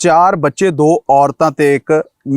ਚਾਰ ਬੱਚੇ ਦੋ ਔਰਤਾਂ ਤੇ ਇੱਕ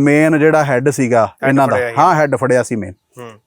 ਮੇਨ ਜਿਹੜਾ ਹੈੱਡ ਸੀਗਾ ਇਹਨਾਂ ਦਾ। ਹਾਂ ਹੈੱਡ ਫੜਿਆ ਸੀ ਮੇਨ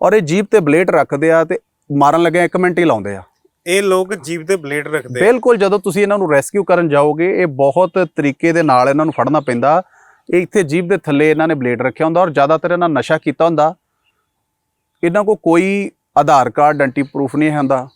ਔਰ ਇਹ ਜੀਪ ਤੇ ਬਲੇਡ ਰੱਖਦੇ ਆ ਤੇ ਮਾਰਨ ਲੱਗਿਆ ਇੱਕ ਮਿੰਟ ਹੀ ਲਾਉਂਦੇ ਆ। ਇਹ ਲੋਕ ਜੀਪ ਤੇ ਬਲੇਡ ਰੱਖਦੇ। ਬਿਲਕੁਲ ਜਦੋਂ ਤੁਸੀਂ ਇਹਨਾਂ ਨੂੰ ਰੈਸਕਿਊ ਕਰਨ ਜਾਓਗੇ ਇਹ ਬਹੁਤ ਤਰੀਕੇ ਦੇ ਨਾਲ ਇਹਨਾਂ ਨੂੰ ਫੜਨਾ ਪੈਂਦਾ। ਇਹ ਇੱਥੇ ਜੀਪ ਦੇ ਥੱਲੇ ਇਹਨਾਂ ਨੇ ਬਲੇਡ ਰੱਖਿਆ ਹੁੰਦਾ ਔਰ ਜ਼ਿਆਦਾਤਰ ਇਹਨਾਂ ਨਸ਼ਾ ਕੀਤਾ ਹੁੰਦਾ। ਇਹਨਾਂ ਕੋ ਕੋਈ ਆਧਾਰ ਕਾਰਡ ਆਇਡੈਂਟੀ ਪ੍ਰੂਫ ਨਹੀਂ ਹੁੰਦਾ।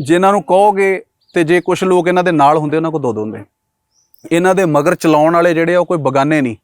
ਜੇ ਇਹਨਾਂ ਨੂੰ ਕਹੋਗੇ ਤੇ ਜੇ ਕੁਝ ਲੋਕ ਇਹਨਾਂ ਦੇ ਨਾਲ ਹੁੰਦੇ ਉਹਨਾਂ ਕੋ ਦੋ ਦੋ ਹੁੰਦੇ। ਇਹਨਾਂ ਦੇ ਮਗਰ ਚਲਾਉਣ ਵਾਲੇ ਜਿਹੜੇ ਆ ਉਹ ਕੋਈ ਬਗਾਨੇ ਨਹੀਂ।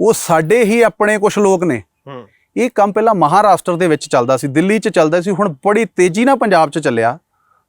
ਉਹ ਸਾਡੇ ਹੀ ਆਪਣੇ ਕੁਝ ਲੋਕ ਨੇ। ਹੂੰ। ਇਹ ਕੰਮ ਪਹਿਲਾਂ ਮਹਾਰਾਸ਼ਟਰ ਦੇ ਵਿੱਚ ਚੱਲਦਾ ਸੀ ਦਿੱਲੀ 'ਚ ਚੱਲਦਾ ਸੀ ਹੁਣ ਬੜੀ ਤੇਜ਼ੀ ਨਾਲ ਪੰਜਾਬ 'ਚ ਚੱਲਿਆ।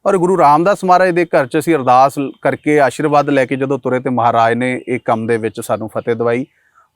ਔਰ ਗੁਰੂ ਰਾਮਦਾਸ ਮਹਾਰਾਜ ਦੇ ਘਰ 'ਚ ਅਸੀਂ ਅਰਦਾਸ ਕਰਕੇ ਆਸ਼ੀਰਵਾਦ ਲੈ ਕੇ ਜਦੋਂ ਤੁਰੇ ਤੇ ਮਹਾਰਾਜ ਨੇ ਇਹ ਕੰਮ ਦੇ ਵਿੱਚ ਸਾਨੂੰ ਫਤਿਹ ਦਵਾਈ।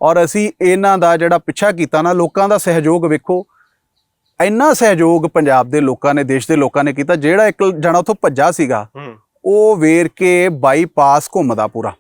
ਔਰ ਅਸੀਂ ਇਹਨਾਂ ਦਾ ਜਿਹੜਾ ਪਿੱਛਾ ਕੀਤਾ ਨਾ ਲੋਕਾਂ ਦਾ ਸਹਿਯੋਗ ਵੇਖੋ। ਇੰਨਾ ਸਹਿਯੋਗ ਪੰਜਾਬ ਦੇ ਲੋਕਾਂ ਨੇ ਦੇਸ਼ ਦੇ ਲੋਕਾਂ ਨੇ ਕੀਤਾ ਜਿਹੜਾ ਇੱਕ ਜਣਾ ਉੱਥੋਂ ਭੱਜਾ ਸੀਗਾ ਉਹ ਵੇਰ ਕੇ ਬਾਈਪਾਸ ਘੁੰਮਦਾ ਪੂਰਾ।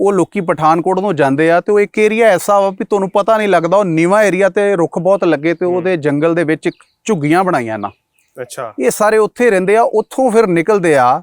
ਉਹ ਲੋਕੀ ਪਠਾਨਕੋਟ ਨੂੰ ਜਾਂਦੇ ਆ ਤੇ ਉਹ ਇੱਕ ਏਰੀਆ ਐਸਾ ਵਾ ਵੀ ਤੁਹਾਨੂੰ ਪਤਾ ਨਹੀਂ ਲੱਗਦਾ ਉਹ ਨੀਵਾ ਏਰੀਆ ਤੇ ਰੁੱਖ ਬਹੁਤ ਲੱਗੇ ਤੇ ਉਹਦੇ ਜੰਗਲ ਦੇ ਵਿੱਚ ਝੁੱਗੀਆਂ ਬਣਾਈਆਂ ਨਾ। ਅੱਛਾ। ਇਹ ਸਾਰੇ ਉੱਥੇ ਰਹਿੰਦੇ ਆ ਉੱਥੋਂ ਫਿਰ ਨਿਕਲਦੇ ਆ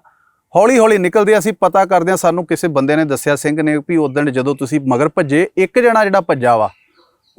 ਹੌਲੀ ਹੌਲੀ ਨਿਕਲਦੇ ਆ ਅਸੀਂ ਪਤਾ ਕਰਦੇ ਆ ਸਾਨੂੰ ਕਿਸੇ ਬੰਦੇ ਨੇ ਦੱਸਿਆ ਸਿੰਘ ਨੇ ਵੀ ਉਦੋਂ ਜਦੋਂ ਤੁਸੀਂ ਮਗਰ ਭੱਜੇ ਇੱਕ ਜਣਾ ਜਿਹੜਾ ਭੱਜਾ ਵਾ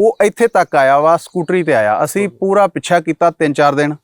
ਉਹ ਇੱਥੇ ਤੱਕ ਆਇਆ ਵਾ ਸਕੂਟਰੀ ਤੇ ਆਇਆ। ਅਸੀਂ ਪੂਰਾ ਪਿੱਛਾ ਕੀਤਾ 3-4 ਦਿਨ।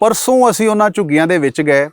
ਪਰਸੋਂ ਅਸੀਂ ਉਹਨਾਂ ਝੁੱਗੀਆਂ ਦੇ ਵਿੱਚ ਗਏ।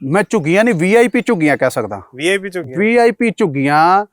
ਮੈਂ ਝੁੱਗੀਆਂ ਨਹੀਂ ਵੀਆਈਪੀ ਝੁੱਗੀਆਂ ਕਹਿ ਸਕਦਾ। ਵੀਆਈਪੀ ਚ ਗਿਆ ਵੀਆਈਪੀ ਝੁੱਗੀਆਂ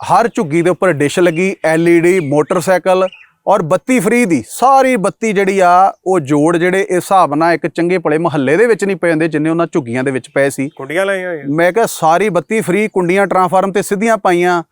ਹਰ ਝੁੱਗੀ ਦੇ ਉੱਪਰ ਡਿਸ਼ ਲੱਗੀ ਐਲਈਡੀ ਮੋਟਰਸਾਈਕਲ ਔਰ ਬੱਤੀ ਫ੍ਰੀ ਦੀ। ਸਾਰੀ ਬੱਤੀ ਜਿਹੜੀ ਆ ਉਹ ਜੋੜ ਜਿਹੜੇ ਇਸ ਹਿਸਾਬ ਨਾਲ ਇੱਕ ਚੰਗੇ ਭਲੇ ਮਹੱਲੇ ਦੇ ਵਿੱਚ ਨਹੀਂ ਪਏ ਹੁੰਦੇ ਜਿੰਨੇ ਉਹਨਾਂ ਝੁੱਗੀਆਂ ਦੇ ਵਿੱਚ ਪਏ ਸੀ। ਕੁੰਡੀਆਂ ਲਾਈਆਂ ਹੋਈਆਂ। ਮੈਂ ਕਿਹਾ ਸਾਰੀ ਬੱਤੀ ਫ੍ਰੀ ਕੁੰਡੀਆਂ ਟਰਾਂਸਫਾਰਮ ਤੇ ਸਿੱਧੀਆਂ ਪਾਈਆਂ।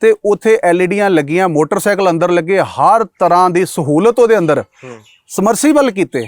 ਤੇ ਉੱਥੇ ਐਲਈਡੀਆਂ ਲੱਗੀਆਂ ਮੋਟਰਸਾਈਕਲ ਅੰਦਰ ਲੱਗੇ ਹਰ ਤਰ੍ਹਾਂ ਦੀ ਸਹੂਲਤ ਉਹਦੇ ਅੰਦਰ। ਸਮਰਸੀਬਲ ਕੀਤੇ।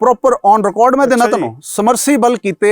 ਪ੍ਰੋਪਰ ਔਨ ਰਿਕਾਰਡ ਮੈਂ ਦੇਣਾ। ਤੁਹਾਨੂੰ। ਸਮਰਸੀਬਲ ਕੀਤੇ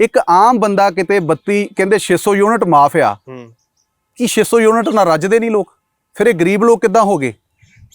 ਇੱਕ ਆਮ ਬੰਦਾ ਕਿਤੇ ਬੱਤੀ ਕਹਿੰਦੇ 600 ਯੂਨਿਟ ਮਾਫ ਆ। ਕਿ 600 ਯੂਨਿਟ ਨਾਲ ਰੱਜਦੇ ਨਹੀਂ ਲੋਕ? ਫਿਰ ਇਹ ਗਰੀਬ ਲੋਕ ਕਿੱਦਾਂ ਹੋ ਗਏ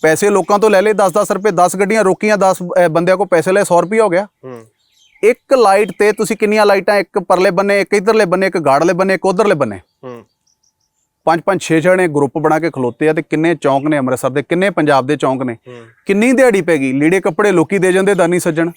ਪੈਸੇ ਲੋਕਾਂ ਤੋਂ ਲੈ ਲਏ 10-10 ਰੁਪਏ 10 ਗੱਡੀਆਂ ਰੋਕੀਆਂ 10 ਬੰਦਿਆਂ ਕੋ ਪੈਸੇ ਲਏ 100 ਰੁਪਏ ਹੋ ਗਿਆ। ਇੱਕ ਲਾਈਟ ਤੇ ਤੁਸੀਂ ਕਿੰਨੀਆਂ ਲਾਈਟਾਂ ਇੱਕ ਪਰਲੇ ਬੰਨੇ ਇੱਕ ਇਧਰਲੇ ਬੰਨੇ ਇੱਕ ਗਾੜਲੇ ਬੰਨੇ ਇੱਕ ਉਧਰਲੇ ਬੰਨੇ? ਪੰਜ ਪੰਜ ਛੇ ਜਣੇ ਗਰੁੱਪ ਬਣਾ ਕੇ ਖਲੋਤੇ ਆ ਤੇ ਕਿੰਨੇ ਚੌਂਕ ਨੇ ਅੰਮ੍ਰਿਤਸਰ ਦੇ ਕਿੰਨੇ ਪੰਜਾਬ ਦੇ ਚੌਂਕ ਨੇ? ਕਿੰਨੀ ਦਿਹਾੜੀ ਪੈ ਗਈ? ਲੀੜੇ ਕੱਪੜੇ ਲੋਕੀ ਦੇ ਜਾਂਦੇ ਦਾਨੀ ਸੱਜਣ।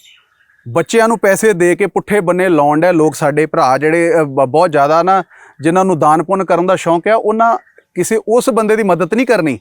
ਬੱਚਿਆਂ ਨੂੰ ਪੈਸੇ ਦੇ ਕੇ ਪੁੱਠੇ ਬੰਨੇ ਲਾਉਣ ਦੇ ਲੋਕ ਸਾਡੇ ਭਰਾ ਜਿਹੜੇ ਬਹੁਤ ਜ਼ਿਆਦਾ ਨਾ ਜਿਨ੍ਹਾਂ ਨੂੰ ਦਾਨ ਪੁੰਨ ਕਰਨ ਦਾ ਸ਼ੌਂਕ ਆ ਉਹਨਾਂ ਕਿਸੇ ਉਸ ਬੰਦੇ ਦੀ ਮਦਦ ਨਹੀਂ ਕਰਨੀ।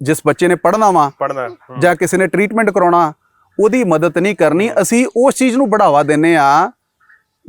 ਜਿਸ ਬੱਚੇ ਨੇ ਪੜ੍ਹਨਾ ਵਾ ਪੜਨਾ ਜਾਂ ਕਿਸੇ ਨੇ ਟ੍ਰੀਟਮੈਂਟ ਕਰਾਉਣਾ ਉਹਦੀ ਮਦਦ ਨਹੀਂ ਕਰਨੀ। ਅਸੀਂ ਉਸ ਚੀਜ਼ ਨੂੰ ਬੜਾਵਾ ਦਿੰਨੇ ਆ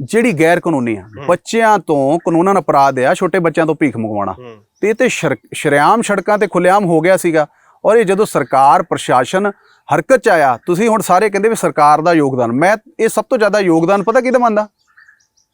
ਜਿਹੜੀ ਗੈਰ ਕਾਨੂੰਨੀ ਆ ਬੱਚਿਆਂ ਤੋਂ ਕਾਨੂੰਨਨ ਅਪਰਾਧ ਆ ਛੋਟੇ ਬੱਚਿਆਂ ਤੋਂ ਭੀਖ ਮੰਗਵਾਉਣਾ। ਤੇ ਇਹ ਤੇ ਸ਼ਰ- ਸ਼ਰੇਆਮ ਸੜਕਾਂ ਤੇ ਖੁੱਲੇਆਮ ਹੋ ਗਿਆ ਸੀਗਾ। ਔਰ ਇਹ ਜਦੋਂ ਸਰਕਾਰ ਪ੍ਰਸ਼ਾਸਨ ਹਰਕਤ ਚ ਆਇਆ ਤੁਸੀਂ ਹੁਣ ਸਾਰੇ ਕਹਿੰਦੇ ਵੀ ਸਰਕਾਰ ਦਾ ਯੋਗਦਾਨ। ਮੈਂ ਇਹ ਸਭ ਤੋਂ ਜ਼ਿਆਦਾ ਯੋਗਦਾਨ ਪਤਾ ਕਿਹਦਾ ਮੰਨਦਾ?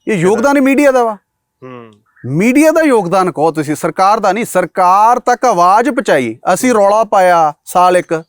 ਇਹ ਯੋਗਦਾਨ ਹੀ ਮੀਡੀਆ ਦਾ ਵਾ। ਹੂੰ। ਮੀਡੀਆ ਦਾ ਯੋਗਦਾਨ ਕਹੋ ਤੁਸੀਂ ਸਰਕਾਰ ਦਾ ਨਹੀਂ ਸਰਕਾਰ ਤੱਕ ਆਵਾਜ਼ ਪਹੁੰਚਾਈ। ਅਸੀਂ ਰੌਲਾ ਪਾਇਆ ਸਾਲ ਇੱਕ।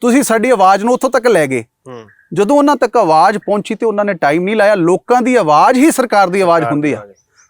ਤੁਸੀਂ ਸਾਡੀ ਆਵਾਜ਼ ਨੂੰ ਉੱਥੋਂ ਤੱਕ ਲੈ ਗਏ। ਹੂੰ। ਜਦੋਂ ਉਹਨਾਂ ਤੱਕ ਆਵਾਜ਼ ਪਹੁੰਚੀ ਤੇ ਉਹਨਾਂ ਨੇ ਟਾਈਮ ਨਹੀਂ ਲਾਇਆ, ਲੋਕਾਂ ਦੀ ਆਵਾਜ਼ ਹੀ ਸਰਕਾਰ ਦੀ ਆਵਾਜ਼ ਹੁੰਦੀ ਆ।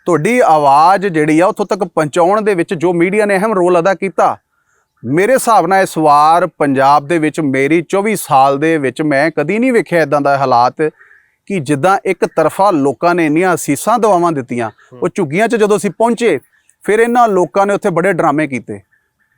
ਤੁਹਾਡੀ ਆਵਾਜ਼ ਜਿਹੜੀ ਆ, ਉੱਥੋਂ ਤੱਕ ਪਹੁੰਚਾਉਣ ਦੇ ਵਿੱਚ ਜੋ ਮੀਡੀਆ ਨੇ ਅਹਿਮ ਰੋਲ ਅਦਾ ਕੀਤਾ, ਮੇਰੇ ਹਿਸਾਬ ਨਾਲ ਇਸ ਵਾਰ ਪੰਜਾਬ ਦੇ ਵਿੱਚ ਮੇਰੀ 24 ਸਾਲ ਦੇ ਵਿੱਚ ਮੈਂ ਕਦੀ ਨਹੀਂ ਵੇਖਿਆ ਇਦਾਂ ਦਾ ਹਾਲਾਤ ਕਿ ਜਿੱਦਾਂ ਇੱਕ ਤਰਫਾ ਲੋਕਾਂ ਨੇ ਇੰਨੀਆਂ ਅਸੀਸਾਂ ਦਵਾਵਾਂ ਦਿੱਤੀਆਂ। ਉਹ ਝੁੱਗੀਆਂ 'ਚ ਜਦੋਂ ਅਸੀਂ ਪਹੁੰਚੇ, ਫਿਰ ਇਹਨਾਂ ਲੋਕਾਂ ਨੇ ਉੱਥੇ ਬੜੇ ਡਰਾਮੇ ਕੀਤੇ।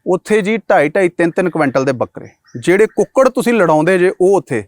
ਉੱਥੇ ਜੀ 2.5 2.5 3 3 ਕੁਇੰਟਲ ਦੇ ਬੱਕਰੇ, ਜਿਹੜੇ ਕੁੱਕੜ ਤੁਸੀਂ ਲੜਾਉਂਦੇ ਜੇ ਉਹ ਉੱਥੇ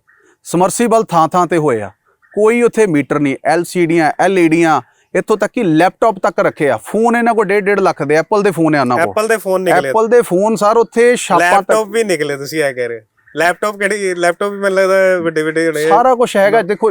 ਸਮਰਸੀਬਲ ਥਾਂ ਥਾਂ ਤੇ ਹੋਏ ਆ। ਕੋਈ ਉੱਥੇ ਮੀਟਰ ਨਹੀਂ ਐਲਸੀਡੀਆਂ ਐਲਈਡੀਆਂ ਇੱਥੋਂ ਤੱਕ ਕਿ ਲੈਪਟਾਪ ਤੱਕ ਰੱਖੇ ਆ। ਫੋਨ ਇਹਨਾਂ ਕੋਲ 1.5 ਲੱਖ ਦੇ ਐਪਲ ਦੇ ਫੋਨ ਆ ਕੋਲ। ਐਪਲ ਦੇ ਫੋਨ ਨਿਕਲੇ। ਐਪਲ ਦੇ ਫੋਨ ਸਰ ਉੱਥੇ ਛਾਪਾਂ ਤੱਕ ਲੈਪਟਾਪ ਵੀ ਨਿਕਲੇ ਤੁਸੀਂ ਐ ਕਹਿ ਰਹੇ ਲੈਪਟਾਪ ਕਿਹੜੀ ਲੈਪਟਾਪ ਵੀ ਮੈਨੂੰ ਲੱਗਦਾ ਵੱਡੇ ਵੱਡੇ ਹੋਣੇ ਆ। ਸਾਰਾ ਕੁਝ ਹੈਗਾ ਦੇਖੋ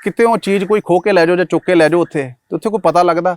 ਕਿਤੇ ਉਹ ਚੀਜ਼ ਕੋਈ ਖੋ ਕੇ ਲੈ ਜਾਓ ਜਾਂ ਚੁੱਕ ਕੇ ਲੈ ਜਾਓ ਉੱਥੇ ਤੇ ਉੱਥੇ ਕੋਈ ਪਤਾ ਲੱਗਦਾ।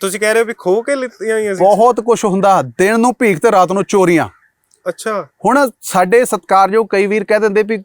ਤੁਸੀਂ ਕਹਿ ਰਹੇ ਹੋ ਵੀ ਖੋ ਕੇ ਲਿੱਤੀਆਂ ਹੋਈਆਂ ਸੀ। ਬਹੁਤ ਕੁਝ ਹੁੰਦਾ ਦਿਨ ਨੂੰ ਭੀਖ ਤੇ ਰਾਤ ਨੂੰ ਚੋਰੀਆਂ। ਅੱਛਾ। ਹੁਣ ਸਾਡੇ ਸਤਿਕਾਰਯੋਗ ਕਈ ਵੀਰ ਕਹਿ ਦਿੰਦੇ ਵੀ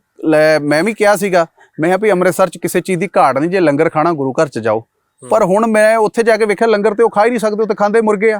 ਮੈਂ ਵੀ ਕਿਹਾ ਸੀਗਾ ਮੈਂ ਵੀ ਅੰਮ੍ਰਿਤਸਰ 'ਚ ਕਿਸੇ ਚੀਜ਼ ਦੀ ਘਾਟ ਨਹੀਂ ਜੇ ਲੰਗਰ ਖਾਣਾ ਗੁਰੂ ਘਰ 'ਚ ਜਾਓ। ਪਰ ਹੁਣ ਮੈਂ ਉੱਥੇ ਜਾ ਕੇ ਵੇਖਿਆ ਲੰਗਰ ਤੇ ਉਹ ਖਾ ਹੀ ਨਹੀਂ ਸਕਦੇ ਉੱਥੇ ਖਾਂਦੇ ਮੁਰਗੇ ਆ।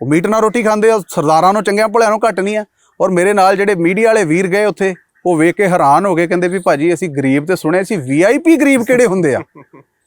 ਉਹ ਮੀਟ ਨਾਲ ਰੋਟੀ ਖਾਂਦੇ ਆ ਸਰਦਾਰਾਂ ਨੂੰ ਚੰਗਿਆਂ ਭਲਿਆਂ ਨੂੰ ਘੱਟ ਨਹੀਂ ਆ। ਔਰ ਮੇਰੇ ਨਾਲ ਜਿਹੜੇ ਮੀਡੀਆ ਵਾਲੇ ਵੀਰ ਗਏ ਉੱਥੇ ਉਹ ਵੇਖ ਕੇ ਹੈਰਾਨ ਹੋ ਗਏ ਕਹਿੰਦੇ ਵੀ ਭਾਜੀ ਅਸੀਂ ਗਰੀਬ ਤੇ ਸੁਣਿਆ ਸੀ ਵੀਆਈਪੀ ਗਰੀਬ ਕਿਹੜੇ ਹੁੰਦੇ ਆ?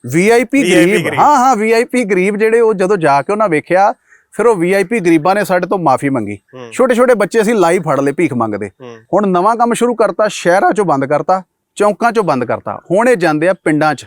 ਵੀਆਈਪੀ ਗਰੀਬ। ਹਾਂ ਹਾਂ ਵੀਆਈਪੀ ਗਰੀਬ ਜਿਹੜੇ ਉਹ ਜਦੋਂ ਜਾ ਕੇ ਉਹਨਾਂ ਵੇਖਿਆ ਫਿਰ ਉਹ ਵੀਆਈਪੀ ਗਰੀਬਾਂ ਨੇ ਸਾਡੇ ਤੋਂ ਮਾਫੀ ਮੰਗੀ। ਛੋਟੇ ਛੋਟੇ ਬੱਚੇ ਅਸੀਂ ਲਾਈਵ ਫੜ ਲਏ ਭੀਖ ਮੰਗਦੇ। ਹੁਣ ਨਵਾਂ ਕੰਮ ਸ਼ੁਰੂ ਕਰਤਾ ਸ਼ਹਿਰਾਂ 'ਚੋਂ ਬੰਦ ਕਰਤਾ ਚੌਂਕਾਂ 'ਚੋਂ ਬੰਦ ਕਰਤਾ। ਹੁਣ ਇਹ ਜਾਂਦੇ ਆ ਪਿੰਡਾਂ 'ਚ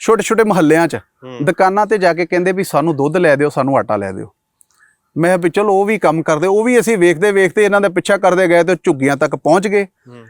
ਛੋਟੇ ਛੋਟੇ ਮੁਹੱਲਿਆਂ 'ਚ। ਦੁਕਾਨਾਂ ਤੇ ਜਾ ਕੇ ਕਹਿੰਦੇ ਵੀ ਸਾਨੂੰ ਦੁੱਧ ਲੈ ਦਿਓ ਸਾਨੂੰ ਆਟਾ ਲੈ ਦਿਓ। ਮੈਂ ਵੀ ਚਲੋ ਉਹ ਵੀ ਕੰਮ ਕਰਦੇ ਉਹ ਵੀ ਅਸੀਂ ਵੇਖਦੇ ਵੇਖਦੇ ਇਹਨਾਂ ਦਾ ਪਿੱਛਾ ਕਰਦੇ ਗਏ ਤੇ ਝੁੱਗੀਆਂ ਤੱਕ ਪਹੁੰਚ ਗਏ।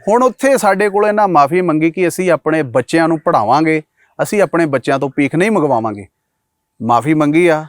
ਹੁਣ ਉੱਥੇ ਸਾਡੇ ਕੋਲ ਇਹਨਾਂ ਮਾਫੀ ਮੰਗੀ ਕਿ ਅਸੀਂ ਆਪਣੇ ਬੱਚਿਆਂ ਨੂੰ ਪੜ੍ਹਾਵਾਂਗੇ ਅਸੀਂ ਆਪਣੇ ਬੱਚਿਆਂ ਤੋਂ ਭੀਖ ਨਹੀਂ ਮੰਗਵਾਵਾਂਗੇ। ਮਾਫੀ ਮੰਗੀ ਆ।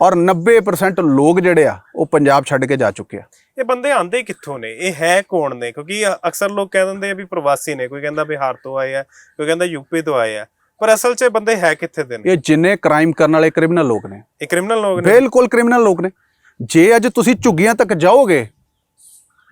ਔਰ 90% ਲੋਕ ਜਿਹੜੇ ਆ ਉਹ ਪੰਜਾਬ ਛੱਡ ਕੇ ਜਾ ਚੁੱਕੇ ਆ। ਇਹ ਬੰਦੇ ਆਂਦੇ ਕਿੱਥੋਂ ਨੇ? ਇਹ ਹੈ ਕੌਣ ਨੇ? ਕਿਉਂਕਿ ਅਕਸਰ ਲੋਕ ਕਹਿ ਦਿੰਦੇ ਆ ਵੀ ਪ੍ਰਵਾਸੀ ਨੇ ਕੋਈ ਕਹਿੰਦਾ ਬਿਹਾਰ ਤੋਂ ਆਏ ਆ ਕੋਈ ਕਹਿੰਦਾ ਯੂਪੀ ਤੋਂ ਆਏ ਆ। ਪਰ ਅਸਲ 'ਚ ਬੰਦੇ ਹੈ ਕਿੱਥੇ ਦੇ ਨੇ? ਇਹ ਜਿੰਨੇ ਕ੍ਰਾਈਮ ਕਰਨ ਵਾਲੇ ਕ੍ਰਿਮੀਨਲ ਲੋਕ ਨੇ। ਇਹ ਕ੍ਰਿਮੀਨਲ ਲੋਕ ਨੇ? ਬਿਲਕੁਲ ਕ੍ਰਿਮੀਨਲ ਲੋਕ ਨੇ। ਜੇ ਅੱਜ ਤੁਸੀਂ ਝੁੱਗੀਆਂ ਤੱਕ ਜਾਓਗੇ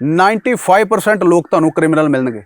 95% ਲੋਕ ਤੁਹਾਨੂੰ ਕ੍ਰਿਮੀਨਲ ਮਿਲਣਗੇ।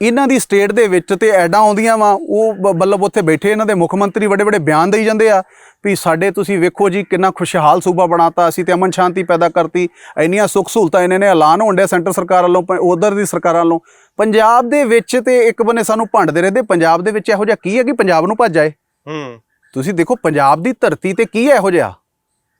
ਇਹਨਾਂ ਦੀ ਸਟੇਟ ਦੇ ਵਿੱਚ ਤੇ ਐਡਾਂ ਆਉਂਦੀਆਂ ਵਾ ਉਹ ਮਤਲਬ ਉੱਥੇ ਬੈਠੇ ਇਹਨਾਂ ਦੇ ਮੁੱਖ ਮੰਤਰੀ ਵੱਡੇ ਵੱਡੇ ਬਿਆਨ ਦੇਈ ਜਾਂਦੇ ਆ ਵੀ ਸਾਡੇ ਤੁਸੀਂ ਵੇਖੋ ਜੀ ਕਿੰਨਾ ਖੁਸ਼ਹਾਲ ਸੂਬਾ ਬਣਾਤਾ ਅਸੀਂ ਤੇ ਅਮਨ ਸ਼ਾਂਤੀ ਪੈਦਾ ਕਰਤੀ ਇੰਨੀਆਂ ਸੁੱਖ ਸਹੂਲਤਾਂ ਇਹਨਾਂ ਨੇ ਐਲਾਨ ਹੋਣ ਡਿਆ ਸੈਂਟਰ ਸਰਕਾਰ ਵੱਲੋਂ ਉਧਰ ਦੀ ਸਰਕਾਰਾਂ ਵੱਲੋਂ। ਪੰਜਾਬ ਦੇ ਵਿੱਚ ਤੇ ਇੱਕ ਬੰਨੇ ਸਾਨੂੰ ਭੰਡਦੇ ਰਹਿੰਦੇ ਪੰਜਾਬ ਦੇ ਵਿੱਚ ਇਹੋ ਜਿਹਾ ਕੀ ਹੈ ਕਿ ਪੰਜਾਬ ਨੂੰ ਭੱਜ ਜਾਏ ਹੂੰ। ਤੁਸੀਂ ਦੇਖੋ ਪੰਜਾਬ ਦੀ ਧਰਤੀ ਤੇ ਕੀ ਹੈ ਇਹੋ ਜਿਹਾ?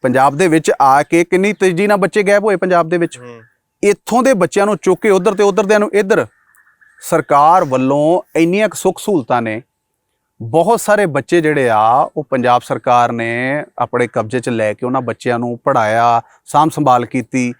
ਪੰਜਾਬ ਦੇ ਵਿੱਚ ਆ ਕੇ ਕਿੰਨੀ ਤੇਜ਼ੀ ਨਾਲ ਬੱਚੇ ਗਾਇਬ ਹੋਏ ਪੰਜਾਬ ਦੇ ਵਿੱਚ। ਇੱਥੋਂ ਦੇ ਬੱਚਿਆਂ ਨੂੰ ਚੁੱਕ ਕੇ ਉਧਰ ਤੇ ਉਧਰ ਦੇ ਨੂੰ ਇੱਧਰ। ਸਰਕਾਰ ਵੱਲੋਂ ਇੰਨੀਆਂ ਕੁ ਸੁੱਖ ਸਹੂਲਤਾਂ ਨੇ। ਬਹੁਤ ਸਾਰੇ ਬੱਚੇ ਜਿਹੜੇ ਆ ਉਹ ਪੰਜਾਬ ਸਰਕਾਰ ਨੇ ਆਪਣੇ ਕਬਜ਼ੇ 'ਚ ਲੈ ਕੇ ਉਹਨਾਂ ਬੱਚਿਆਂ ਨੂੰ ਪੜਾਇਆ ਸਾਂਭ ਸੰਭਾਲ ਕੀਤੀ।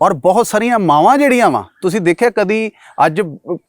ਔਰ ਬਹੁਤ ਸਾਰੀਆਂ ਮਾਵਾਂ ਜਿਹੜੀਆਂ ਵਾ ਤੁਸੀਂ ਦੇਖਿਆ ਕਦੀ ਅੱਜ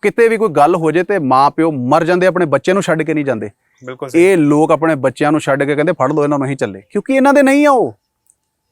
ਕਿਤੇ ਵੀ ਕੋਈ ਗੱਲ ਹੋ ਜੇ ਤੇ ਮਾਂ ਪਿਓ ਮਰ ਜਾਂਦੇ ਆਪਣੇ ਬੱਚੇ ਨੂੰ ਛੱਡ ਕੇ ਨਹੀਂ ਜਾਂਦੇ। ਬਿਲਕੁਲ ਇਹ ਲੋਕ ਆਪਣੇ ਬੱਚਿਆਂ ਨੂੰ ਛੱਡ ਕੇ ਕਹਿੰਦੇ ਫੜ ਲਓ ਇਹਨਾਂ ਨੂੰ ਨਹੀਂ ਚੱਲੇ। ਕਿਉਂਕਿ ਇਹਨਾਂ ਦੇ ਨਹੀਂ ਆ ਉਹ।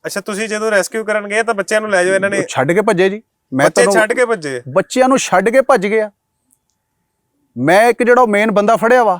ਅੱਛਾ ਤੁਸੀਂ ਜਦੋਂ ਰੈਸਕਿਊ ਕਰਨ ਗਏ ਤਾਂ ਬੱਚਿਆਂ ਨੂੰ ਲੈ ਜਾਓ ਇਹਨਾਂ ਨੇ ਛੱਡ ਕੇ ਭੱਜੇ ਜੀ। ਮੈਂ ਬੱਚੇ ਤੁਹਾਨੂੰ ਛੱਡ ਕੇ ਭੱਜੇ। ਬੱਚਿਆਂ ਨੂੰ ਛੱਡ ਕੇ ਭੱਜ ਗਿਆ। ਮੈਂ ਇੱਕ ਜਿਹੜਾ ਮੇਨ ਬੰਦਾ ਫੜਿਆ ਵਾ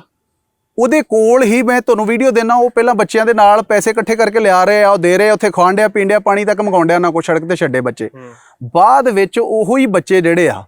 ਉਹਦੇ ਕੋਲ ਹੀ ਮੈਂ ਤੁਹਾਨੂੰ ਵੀਡੀਓ ਦੇਣਾ ਉਹ ਪਹਿਲਾਂ ਬੱਚਿਆਂ ਦੇ ਨਾਲ ਪੈਸੇ ਇਕੱਠੇ ਕਰਕੇ ਲਿਆ ਰਹੇ ਆ ਉਹ ਦੇ ਰਹੇ ਉੱਥੇ ਖਾਂਡਿਆ ਪੀਂਡਿਆ ਪਾਣੀ ਤੱਕ ਮਗਾਉਂਦਿਆ ਨਾ ਕੋ ਸੜਕ ਤੇ ਛੱਡੇ ਬੱਚੇ। ਬਾਅਦ ਵਿੱਚ ਉਹੋ ਹੀ ਬੱਚੇ ਜਿਹੜੇ ਆ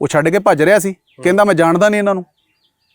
ਉਹ ਛੱਡ ਕੇ ਭੱਜ ਰਿਹਾ ਸੀ। ਕਹਿੰਦਾ ਮੈਂ ਜਾਣਦਾ ਨਹੀਂ ਇਹਨਾਂ ਨੂੰ।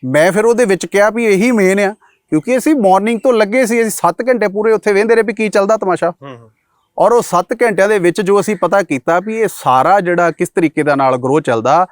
ਮੈਂ ਫਿਰ ਉਹਦੇ ਵਿੱਚ ਕਿਹਾ ਵੀ ਇਹੀ ਮੇਨ ਆ ਕਿਉਂਕਿ ਅਸੀਂ ਮਾਰਨਿੰਗ ਤੋਂ ਲੱਗੇ ਸੀ ਅਸੀਂ 7 ਘੰਟੇ ਪੂਰੇ ਉੱਥੇ ਵੇਂਦੇ ਰਹੇ ਵੀ ਕੀ ਚੱਲਦਾ ਤਮਾਸ਼ਾ। ਹੂੰ ਹੂੰ। ਔਰ ਉਹ 7 ਘੰਟਿਆਂ ਦੇ ਵਿੱਚ ਜੋ ਅਸੀਂ ਪਤਾ ਕੀਤਾ ਵੀ ਇਹ ਸਾਰਾ ਜਿਹੜਾ ਕਿਸ ਤਰੀਕੇ ਦਾ ਨਾਲ ਗਰੋ ਚੱਲਦਾ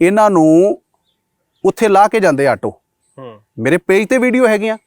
ਇਹਨਾਂ ਨੂੰ ਉੱਥੇ ਲਾ ਕੇ ਜਾਂਦੇ ਆਟੋ। ਹੂੰ। ਮੇਰੇ ਪੇਜ ਤੇ ਵੀਡੀਓ ਹੈਗੀਆਂ।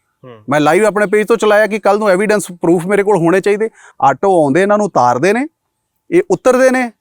ਮੈਂ ਲਾਈਵ ਆਪਣੇ ਪੇਜ ਤੋਂ ਚਲਾਇਆ ਕਿ ਕੱਲ ਨੂੰ ਐਵੀਡੈਂਸ ਪ੍ਰੂਫ ਮੇਰੇ ਕੋਲ ਹੋਣੇ ਚਾਹੀਦੇ। ਆਟੋ ਆਉਂਦੇ ਇਹਨਾਂ ਨੂੰ ਉਤਾਰਦੇ ਨੇ ਇਹ ਉਤਰਦੇ ਨੇ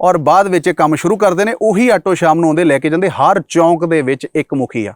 ਔਰ ਬਾਅਦ ਵਿੱਚ ਇਹ ਕੰਮ ਸ਼ੁਰੂ ਕਰਦੇ ਨੇ। ਉਹੀ ਆਟੋ ਸ਼ਾਮ ਨੂੰ ਆਉਂਦੇ ਲੈ ਕੇ ਜਾਂਦੇ। ਹਰ ਚੌਂਕ ਦੇ ਵਿੱਚ ਇੱਕ ਮੁਖੀ ਆ।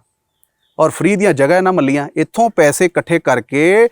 ਔਰ ਫ੍ਰੀ ਦੀਆਂ ਜਗ੍ਹਾ ਇਹਨਾਂ ਮੱਲੀਆਂ। ਇੱਥੋਂ ਪੈਸੇ ਇਕੱਠੇ ਕਰਕੇ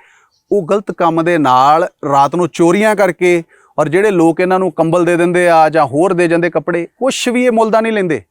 ਉਹ ਗਲਤ ਕੰਮ ਦੇ ਨਾਲ ਰਾਤ ਨੂੰ ਚੋਰੀਆਂ ਕਰਕੇ ਔਰ ਜਿਹੜੇ ਲੋਕ ਇਹਨਾਂ ਨੂੰ ਕੰਬਲ ਦੇ ਦਿੰਦੇ ਆ ਜਾਂ ਹੋਰ ਦੇ ਜਾਂਦੇ ਕੱਪੜੇ, ਕੁਛ ਵੀ ਇਹ ਮੁੱਲ ਦਾ ਨਹੀਂ ਲੈਂਦੇ।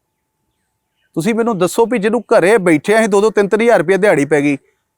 ਤੁਸੀਂ ਮੈਨੂੰ ਦੱਸੋ ਵੀ ਜਿਹਨੂੰ ਘਰੇ ਬੈਠੇ ਅਸੀਂ 2-2 3-3000 ਰੁਪਏ ਦਿਹਾੜੀ ਪੈ ਗਈ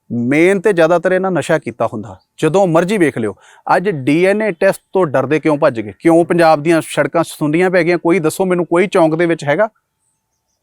ਮੇਨ ਤੇ ਜ਼ਿਆਦਾਤਰ ਇਹਨਾਂ ਨਸ਼ਾ ਕੀਤਾ ਹੁੰਦਾ, ਜਦੋਂ ਮਰਜ਼ੀ ਵੇਖ ਲਿਓ। ਅੱਜ ਡੀਐਨਏ ਟੈਸਟ ਤੋਂ ਡਰਦੇ ਕਿਉਂ ਭੱਜ ਗਏ? ਕਿਉਂ ਪੰਜਾਬ ਦੀਆਂ ਸੜਕਾਂ ਸੁੰਡੀਆਂ ਪੈ ਗਈਆਂ? ਕੋਈ ਦੱਸੋ ਮੈਨੂੰ, ਕੋਈ ਚੌਂਕ ਦੇ ਵਿੱਚ ਹੈਗਾ?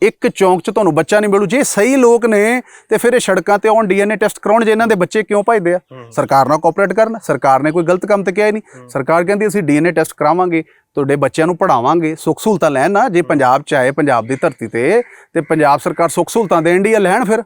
ਇੱਕ ਚੌਂਕ 'ਚ ਤੁਹਾਨੂੰ ਬੱਚਾ ਨਹੀਂ ਮਿਲੂ। ਜੇ ਸਹੀ ਲੋਕ ਨੇ ਤੇ ਫਿਰ ਇਹ ਸੜਕਾਂ ਤੇ ਆਉਣ ਡੀਐਨਏ ਟੈਸਟ ਕਰਾਉਣ ਜੇ ਇਹਨਾਂ ਦੇ ਬੱਚੇ ਕਿਉਂ ਭੱਜਦੇ ਆ। ਸਰਕਾਰ ਨਾਲ ਕੋਆਪਰੇਟ ਕਰਨ ਸਰਕਾਰ ਨੇ ਕੋਈ ਗਲਤ ਕੰਮ ਤੇ ਕਿਹਾ ਹੀ ਨਹੀਂ। ਸਰਕਾਰ ਕਹਿੰਦੀ ਅਸੀਂ ਡੀਐਨਏ ਟੈਸਟ ਕਰਾਵਾਂਗੇ ਤੁਹਾਡੇ ਬੱਚਿਆਂ ਨੂੰ ਪੜਾਵਾਂਗੇ ਸੁੱਖ ਸਹੂਲਤਾਂ ਲੈਣ ਨਾ ਜੇ ਪੰਜਾਬ 'ਚ ਆਏ ਪੰਜਾਬ ਦੀ ਧਰਤੀ ਤੇ ਤੇ ਪੰਜਾਬ ਸਰਕਾਰ ਸੁੱਖ ਸਹੂਲਤਾਂ ਦੇਣ ਦੀ ਆ ਲੈਣ ਫਿਰ।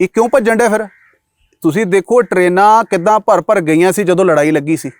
ਇਹ ਕਿਉਂ ਭੱਜਣ ਡਿਆ ਫਿਰ? ਤੁਸੀਂ ਦੇਖੋ ਟ੍ਰੇਨਾਂ ਕਿੱਦਾਂ ਭਰ ਭਰ ਗਈਆਂ ਸੀ ਜਦੋਂ ਲੜਾਈ ਲੱਗੀ ਸੀ।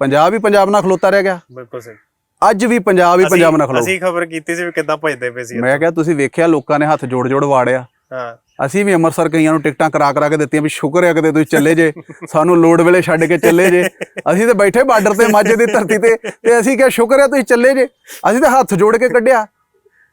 ਪੰਜਾਬ ਹੀ ਪੰਜਾਬ ਨਾਲ ਖਲੋਤਾ ਰਹਿ ਗਿਆ। ਬਿਲਕੁਲ ਸਹੀ। ਅੱਜ ਵੀ ਪੰਜਾਬ ਹੀ ਪੰਜਾਬ ਨਾਲ ਖਲੋ ਅਸੀਂ ਖਬਰ ਕੀਤੀ ਸੀ ਵੀ ਕਿੱਦਾਂ ਭੱਜਦੇ ਪਏ ਸੀ ਮੈਂ ਕਿਹਾ ਤੁਸੀਂ ਵੇਖਿਆ ਲੋਕਾਂ ਨੇ ਹੱਥ ਜੋੜ ਜੋੜ ਵਾੜਿਆ। ਹਾਂ। ਅਸੀਂ ਵੀ ਅੰਮ੍ਰਿਤਸਰ ਕਈਆਂ ਨੂੰ ਟਿਕਟਾਂ ਕਰਾ ਕਰਾ ਕੇ ਦਿੱਤੀਆਂ ਵੀ ਸ਼ੁਕਰ ਹੈ ਕਿਤੇ ਤੁਸੀਂ ਚੱਲੇ ਜੇ। ਸਾਨੂੰ ਲੋੜ ਵੇਲੇ ਛੱਡ ਕੇ ਚੱਲੇ ਜੇ। ਅਸੀਂ ਤੇ ਬੈਠੇ ਬਾਰਡਰ ਤੇ ਮਾਝੇ ਦੀ ਧਰਤੀ ਤੇ। ਤੇ ਅਸੀਂ ਕਿਹਾ ਸ਼ੁਕਰ ਹੈ ਤੁਸੀਂ ਚੱਲੇ ਜੇ। ਅਸੀਂ ਤਾਂ ਹੱਥ ਜੋੜ ਕੇ ਕੱਢਿਆ।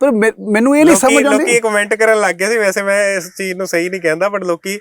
ਪਰ ਮੈਨੂੰ ਇਹ ਨਹੀਂ ਸਮਝ ਆਉਂਦੀ। ਲੋਕੀ ਕਮੈਂਟ ਕਰਨ ਲੱਗ ਗਏ ਸੀ। ਵੈਸੇ ਮੈਂ ਇਸ ਚੀਜ਼ ਨੂੰ ਸਹੀ ਨਹੀਂ ਕਹਿੰਦਾ ਬਟ ਲੋਕੀ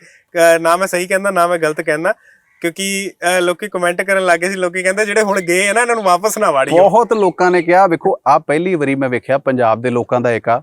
ਨਾ ਮੈਂ ਸਹੀ ਕਹਿੰਦਾ ਨਾ ਮੈਂ ਗਲਤ ਕਹਿੰਦਾ। ਕਿਉਂਕਿ ਅਹ, ਲੋਕੀ ਕਮੈਂਟ ਕਰਨ ਲੱਗ ਸੀ ਲੋਕੀ ਕਹਿੰਦੇ ਜਿਹੜੇ ਹੁਣ ਗਏ ਆ ਨਾ ਇਹਨਾਂ ਨੂੰ ਵਾਪਸ ਨਾ ਵਾੜੀਓ। ਬਹੁਤ ਲੋਕਾਂ ਨੇ ਕਿਹਾ ਵੇਖੋ ਆ ਪਹਿਲੀ ਵਾਰੀ ਮੈਂ ਵੇਖਿਆ ਪੰਜਾਬ ਦੇ ਲੋਕਾਂ ਦਾ ਏਕਾ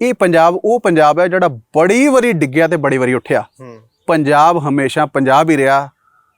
ਇਹ ਪੰਜਾਬ ਉਹ ਪੰਜਾਬ ਹੈ ਜਿਹੜਾ ਬੜੀ ਵਾਰੀ ਡਿੱਗਿਆ ਤੇ ਬੜੀ ਵਾਰੀ ਉੱਠਿਆ। ਹੂੰ। ਪੰਜਾਬ ਹਮੇਸ਼ਾ ਪੰਜਾਬ ਹੀ ਰਿਹਾ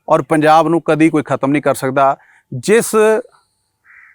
ਔਰ ਪੰਜਾਬ ਨੂੰ ਕਦੀ ਕੋਈ ਖਤਮ ਨਹੀਂ ਕਰ ਸਕਦਾ। ਜਿਸ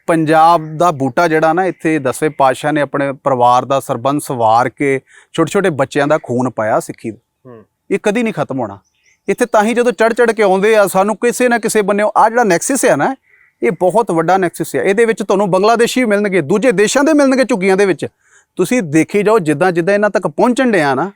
ਪੰਜਾਬ ਦਾ ਬੂਟਾ ਜਿਹੜਾ ਨਾ ਇੱਥੇ ਦਸਵੇਂ ਪਾਤਸ਼ਾਹ ਨੇ ਆਪਣੇ ਪਰਿਵਾਰ ਦਾ ਸਰਬੰਸ ਵਾਰ ਕੇ ਛੋਟੇ ਛੋਟੇ ਬੱਚਿਆਂ ਦਾ ਖੂਨ ਪਾਇਆ ਸਿੱਖੀ ਦਾ। ਹੂੰ। ਇਹ ਕਦੀ ਨਹੀਂ ਖਤਮ ਹੋਣਾ। ਇੱਥੇ ਤਾਂ ਹੀ ਜਦੋਂ ਚੜ ਚੜ ਕੇ ਆਉਂਦੇ ਆ ਸਾਨੂੰ ਕਿਸੇ ਨਾ ਕਿਸੇ ਬੰਨਿਓ ਆ ਜਿਹੜਾ ਨੈਕਸਸ ਹੈ ਨਾ ਇਹ ਬਹੁਤ ਵੱਡਾ ਨੈਕਸਸ ਹੈ ਇਹਦੇ ਵਿੱਚ ਤੁਹਾਨੂੰ ਬੰਗਲਾਦੇਸ਼ੀ ਵੀ ਮਿਲਣਗੇ ਦੂਜੇ ਦੇਸ਼ਾਂ ਦੇ ਮਿਲਣਗੇ ਝੁੱਗੀਆਂ ਦੇ ਵਿੱਚ। ਤੁਸੀਂ ਦੇਖੀ ਜਾਓ ਜਿੱਦਾਂ ਜਿੱਦਾਂ ਇਹਨਾਂ ਤੱਕ ਪਹੁੰਚਣ ਡਿਆ ਨਾ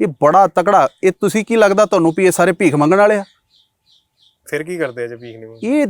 ਇਹ ਬੜਾ ਤਕੜਾ ਇਹ ਤੁਸੀਂ ਕੀ ਲੱਗਦਾ ਤੁਹਾਨੂੰ ਵੀ ਇਹ ਸਾਰੇ ਭੀਖ ਮੰਗਣ ਵਾਲੇ ਆ? ਫਿਰ ਕੀ ਕਰਦੇ ਆ ਜੇ ਭੀਖ ਨਹੀਂ ਮੰਗਦੇ? ਇਹ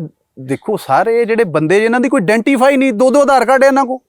ਦੇਖੋ ਸਾਰੇ ਜਿਹੜੇ ਬੰਦੇ ਜਿਨ੍ਹਾਂ ਦੀ ਕੋਈ ਆਇਡੈਂਟੀਫਾਈ ਨਹੀਂ ਦੋ ਦੋ ਆਧਾਰ ਕਾਰਡ ਹੈ ਇਹਨਾਂ ਕੋ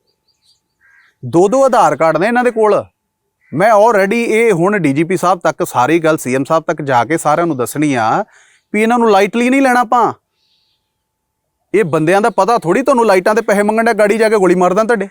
ਦੋ ਦੋ ਆਧਾਰ ਕਾਰਡ ਨੇ ਇਹਨਾਂ ਦੇ ਕੋਲ। ਮੈਂ ਆਲਰੇਡੀ ਇਹ ਹੁਣ ਡੀਜੀਪੀ ਸਾਹਿਬ ਤੱਕ ਸਾਰੀ ਗੱਲ ਸੀਐਮ ਸਾਹਿਬ ਤੱਕ ਜਾ ਕੇ ਸਾਰਿਆਂ ਨੂੰ ਦੱਸਣੀ ਆ ਵੀ ਇਹਨਾਂ ਨੂੰ ਲਾਈਟਲੀ ਨਹੀਂ ਲੈਣਾ ਆਪਾਂ। ਇਹ ਬੰਦਿਆਂ ਦਾ ਪਤਾ ਥੋੜੀ ਤੁਹਾਨੂੰ ਲਾਈਟਾਂ ਤੇ ਪੈਸੇ ਮੰਗਣ ਦਾ ਗਾੜੀ ਜਾ ਕੇ ਗੋਲੀ ਮਾਰਦਾ ਤੁਹਾਡੇ।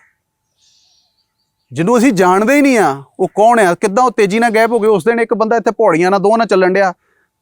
ਜਿਹਨੂੰ ਅਸੀਂ ਜਾਣਦੇ ਹੀ ਨਹੀਂ ਆ, ਉਹ ਕੌਣ ਆ, ਕਿੱਦਾਂ ਉਹ ਤੇਜ਼ੀ ਨਾਲ ਗਾਇਬ ਹੋ ਗਏ, ਉਸ ਦਿਨ ਇੱਕ ਬੰਦਾ ਇੱਥੇ ਪੌੜੀਆਂ ਨਾਲ, ਦੋਵਾਂ ਨਾਲ ਚੱਲਣ ਡਿਆ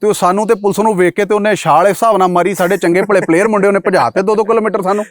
ਤੇ ਉਹ ਸਾਨੂੰ ਤੇ ਪੁਲਿਸ ਨੂੰ ਵੇਖ ਕੇ ਤੇ ਉਹਨੇ ਛਾਲ ਇਸ ਹਿਸਾਬ ਨਾਲ ਮਾਰੀ, ਸਾਡੇ ਚੰਗੇ ਭਲੇ ਪਲੇਅਰ ਮੁੰਡੇ ਉਹਨੇ ਭਜਾ ਤੇ 2-2 ਕਿਲੋਮੀਟਰ ਸਾਨੂੰ।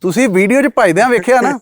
ਤੁਸੀਂ ਵੀਡੀਓ 'ਚ ਭਜਦਿਆਂ ਵੇਖਿਆ ਨਾ।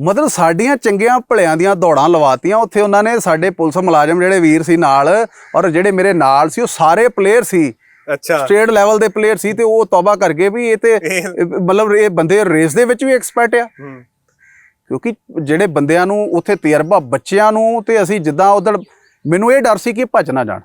ਮਤਲਬ ਸਾਡੀਆਂ ਚੰਗੀਆਂ ਭਲਿਆਂ ਦੀਆਂ ਦੌੜਾਂ ਲਵਾਤੀਆਂ। ਉੱਥੇ ਉਹਨਾਂ ਨੇ ਸਾਡੇ ਪੁਲਿਸ ਮੁਲਾਜ਼ਮ ਜਿਹੜੇ ਵੀਰ ਸੀ ਨਾਲ ਔਰ ਜਿਹੜੇ ਮੇਰੇ ਨਾਲ ਸੀ ਉਹ ਸਾਰੇ ਪਲੇਅਰ ਸੀ। ਅੱਛਾ। ਸਟੇਟ ਲੈਵਲ ਦੇ ਪਲੇਅਰ ਸੀ ਤੇ ਉਹ ਤੌਬਾ ਕਰ ਗਏ ਵੀ ਇਹ ਤੇ ਮਤਲਬ ਇਹ ਬੰਦੇ ਰੇਸ ਦੇ ਵਿੱਚ ਵੀ ਐਕਸਪਰਟ ਆ। ਕਿਉਂਕਿ ਜਿਹੜੇ ਬੰਦਿਆਂ ਨੂੰ ਉੱਥੇ ਤਜਰਬਾ ਬੱਚਿਆਂ ਨੂੰ ਤੇ ਅਸੀਂ ਜਿੱਦਾਂ ਉਧਰ ਮੈਨੂੰ ਇਹ ਡਰ ਸੀ ਕਿ ਭੱਜ ਨਾ ਜਾਣ।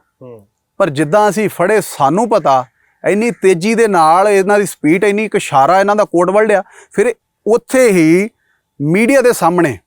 ਪਰ ਜਿੱਦਾਂ ਅਸੀਂ ਫੜੇ ਸਾਨੂੰ ਪਤਾ ਇੰਨੀ ਤੇਜ਼ੀ ਦੇ ਨਾਲ ਇਹਨਾਂ ਦੀ ਸਪੀਡ ਇੰਨੀ ਇਸ਼ਾਰਾ ਇਹਨਾਂ ਦਾ ਕੋਡ ਵਰਲਡ ਆ ਫਿਰ ਉੱਥੇ ਹੀ ਮੀਡੀਆ ਦੇ ਸਾਹਮਣੇ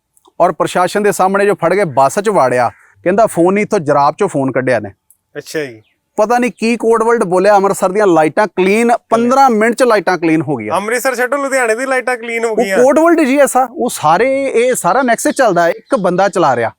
ਔਰ ਪ੍ਰਸ਼ਾਸਨ ਦੇ ਸਾਹਮਣੇ ਜੋ ਫੜ ਕੇ ਬੱਸ 'ਚ ਵਾੜਿਆ ਕਹਿੰਦਾ ਫੋਨ ਨਹੀਂ ਇੱਥੋਂ ਜਰਾਬ 'ਚੋਂ ਫੋਨ ਕੱਢਿਆ ਨੇ। ਅੱਛਾ ਜੀ। ਪਤਾ ਨਹੀਂ ਕੀ ਕੋਡ ਵਰਲਡ ਬੋਲਿਆ ਅੰਮ੍ਰਿਤਸਰ ਦੀਆਂ ਲਾਈਟਾਂ ਕਲੀਨ 15 ਮਿੰਟ 'ਚ ਲਾਈਟਾਂ ਕਲੀਨ ਹੋ ਗਈਆਂ। ਅੰਮ੍ਰਿਤਸਰ ਛੱਡੋ ਲੁਧਿਆਣੇ ਦੀ ਲਾਈਟਾਂ ਕਲੀਨ ਹੋ ਉਹ ਗਈਆਂ। ਕੋਡ ਵਰਲਡ ਜੀ ਐਸਾ ਉਹ ਸਾਰੇ ਇਹ ਸਾਰਾ ਨੈਕਸਸ ਚੱਲਦਾ ਹੈ ਇੱਕ ਬੰਦਾ ਚਲਾ ਰਿਹਾ।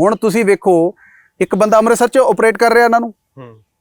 ਹੁਣ ਤੁਸੀਂ ਵੇਖੋ ਇੱਕ ਬੰਦਾ ਅੰਮ੍ਰਿਤਸਰ 'ਚ ਆਪਰੇਟ ਕਰ ਰਿਹਾ ਇਹਨਾਂ ਨੂੰ।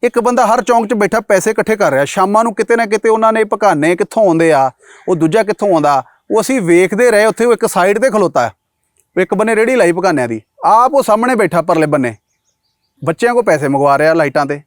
ਇੱਕ ਬੰਦਾ ਹਰ ਚੌਂਕ 'ਚ ਬੈਠਾ ਪੈਸੇ ਇਕੱਠੇ ਕਰ ਰਿਹਾ। ਸ਼ਾਮਾਂ ਨੂੰ ਕਿਤੇ ਨਾ ਕਿਤੇ ਉਹਨਾਂ ਨੇ ਭਕਾਨੇ ਕਿੱਥੋਂ ਆਉਂਦੇ ਆ ਉਹ ਦੂਜਾ ਕਿੱਥੋਂ ਆਉਂਦਾ ਉਹ ਅਸੀਂ ਵੇਖਦੇ ਰਹੇ ਉੱਥੇ ਉਹ ਇੱਕ ਸਾਈਡ ਤੇ ਖਲੋਤਾ ਇੱਕ ਬੰਨੇ ਰੇੜੀ ਲਾਈ ਭਕਾਨਿਆਂ ਦੀ। ਆਪ ਉਹ ਸਾਹਮਣੇ ਬੈਠਾ ਪਰਲੇ ਬੰਨੇ। ਬੱਚਿਆਂ ਕੋ ਪੈਸੇ ਮੰਗਵਾ ਰਿਹਾ ਲਾਈਟਾਂ ਤੇ।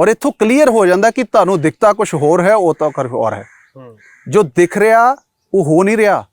ਔਰ ਇੱਥੋਂ ਕਲੀਅਰ ਹੋ ਜਾਂਦਾ ਕਿ ਤੁਹਾਨੂੰ ਦਿਖਤਾ ਕੁਝ ਹੋਰ ਹੈ ਉਹ ਤਾਂ ਕੁਝ ਹੋਰ ਹੈ। ਜੋ ਦਿਖ ਰਿਹਾ ਉਹ ਹੋ ਨਹੀਂ ਰਿਹਾ।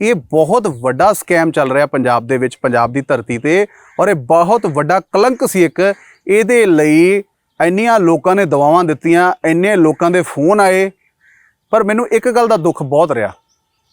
ਇਹ ਬਹੁਤ ਵੱਡਾ ਸਕੈਮ ਚੱਲ ਰਿਹਾ ਪੰਜਾਬ ਦੇ ਵਿੱਚ ਪੰਜਾਬ ਦੀ ਧਰਤੀ ਤੇ। ਔਰ ਇਹ ਬਹੁਤ ਵੱਡਾ ਕਲੰਕ ਸੀ ਇੱਕ। ਇਹਦੇ ਲਈ ਇੰਨੀਆਂ ਲੋਕਾਂ ਨੇ ਦਵਾਵਾਂ ਦਿੱਤੀਆਂ ਇੰਨੇ ਲੋਕਾਂ ਦੇ ਫੋਨ ਆਏ। ਪਰ ਮੈਨੂੰ ਇੱਕ ਗੱਲ ਦਾ ਦੁੱਖ ਬਹੁਤ ਰਿਹਾ।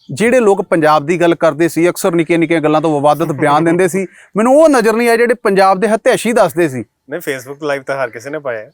ਜਿਹੜੇ ਲੋਕ ਪੰਜਾਬ ਦੀ ਗੱਲ ਕਰਦੇ ਸੀ ਅਕਸਰ ਨਿੱਕੀਆਂ ਨਿੱਕੀਆਂ ਗੱਲਾਂ ਤੋਂ ਵਿਵਾਦਤ ਬਿਆਨ ਦਿੰਦੇ ਸੀ ਮੈਨੂੰ ਉਹ ਨਜ਼ਰ ਨਹੀਂ ਆਏ ਜਿਹੜੇ ਪੰਜਾਬ ਦੇ ਹਤਿਆਸ਼ੀ ਦੱਸਦੇ ਸੀ। ਨਹੀਂ ਫੇਸਬੁੱਕ ਲਾਈਵ ਤਾਂ ਹਰ ਕਿਸੇ ਨੇ ਪਾਇਆ।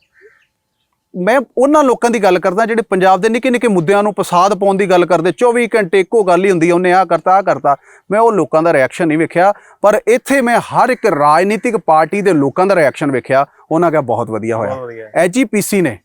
ਮੈਂ ਉਹਨਾਂ ਲੋਕਾਂ ਦੀ ਗੱਲ ਕਰਦਾ ਜਿਹੜੇ ਪੰਜਾਬ ਦੇ ਨਿੱਕੇ ਨਿੱਕੇ ਮੁੱਦਿਆਂ ਨੂੰ ਪਸਾਦ ਪਾਉਣ ਦੀ ਗੱਲ ਕਰਦੇ 24 ਘੰਟੇ ਇੱਕੋ ਗੱਲ ਹੀ ਹੁੰਦੀ ਹੈ ਉਹਨੇ ਆਹ ਕਰਤਾ ਆਹ ਕਰਤਾ। ਮੈਂ ਉਹ ਲੋਕਾਂ ਦਾ ਰਿਐਕਸ਼ਨ ਨਹੀਂ ਵੇਖਿਆ ਪਰ ਇੱਥੇ ਮੈਂ ਹਰ ਇੱਕ ਰਾਜਨੀਤਿਕ ਪਾਰਟੀ ਦੇ ਲੋਕਾਂ ਦਾ ਰਿਐਕਸ਼ਨ ਵੇਖਿਆ ਉਹਨਾਂ ਕਿਹਾ ਬਹੁਤ ਵਧੀਆ ਹੋਇਆ। ਐਜੀਪੀਸੀ ਨੇ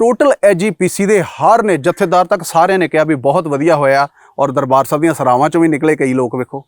ਟੋਟਲ ਐਜੀਪੀਸੀ ਦੇ ਹਰ ਨੇ ਜਥੇਦਾਰ ਤੱਕ ਸਾਰਿਆਂ ਨੇ ਕਿਹਾ ਵੀ ਬਹੁਤ ਵਧੀਆ ਹੋਇਆ ਔਰ ਦਰਬਾਰ ਸਾਹਿਬ ਦੀਆਂ ਸਰਾਵਾਂ ਚੋਂ ਵੀ ਨਿਕਲੇ ਕਈ ਲੋਕ ਵੇਖੋ।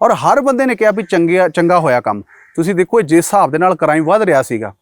ਔਰ ਹਰ ਬੰਦੇ ਨੇ ਕਿਹਾ ਵੀ ਚੰਗਿਆ ਚੰਗਾ ਹੋਇਆ ਕੰਮ। ਤੁਸੀਂ ਦੇਖੋ ਜਿਸ ਹਿਸਾਬ ਦੇ ਨਾਲ ਕ੍ਰਾਈਮ ਵੱਧ ਰਿਹਾ ਸੀਗਾ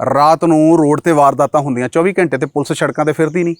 ਰਾਤ ਨੂੰ ਰੋਡ ਤੇ ਵਾਰਦਾਤਾਂ ਹੁੰਦੀਆਂ 24 ਘੰਟੇ ਤੇ ਪੁਲਿਸ ਸੜਕਾਂ ਤੇ ਫਿਰਦੀ ਨਹੀਂ।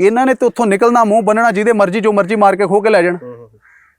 ਇਹਨਾਂ ਨੇ ਤੇ ਉੱਥੋਂ ਨਿਕਲਣਾ ਮੂੰਹ ਬੰਨਣਾ ਜਿਹਦੇ ਮਰਜ਼ੀ ਜੋ ਮਰਜ਼ੀ ਮਾਰ ਕੇ ਖੋ ਕੇ ਲੈ ਜਾਣ।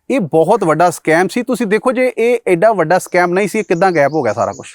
ਇਹ ਬਹੁਤ ਵੱਡਾ ਸਕੈਮ ਸੀ। ਤੁਸੀਂ ਦੇਖੋ ਜੇ ਇਹ ਐਡਾ ਵੱਡਾ ਸਕੈਮ ਨਹੀਂ ਸੀ ਕਿਦਾਂ ਗਾਇਬ ਹੋ ਗਿਆ ਸਾਰਾ ਕੁਝ